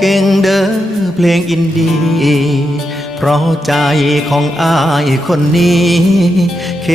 เก่งเด้อเพลงอินดี เพราะใจของอายคนนี้ เค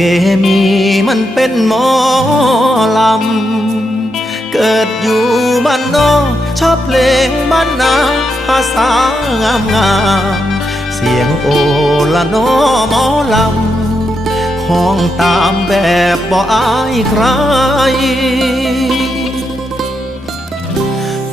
มีมันเป็นหมอลำ เกิดอยู่บ้านนอกชอบเพลงบ้านนาภาษางามงามเสียงโอละนอหมอลำห้องตามแบบบ่อายใคร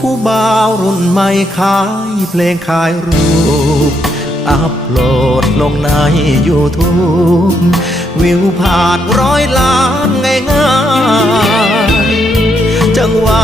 ผู้บ่าวรุ่นใหม่ขายเพลงขายรูป อัพโหลดลงใน YouTube วิวผ่านร้อยล้านง่ายๆจังหวะ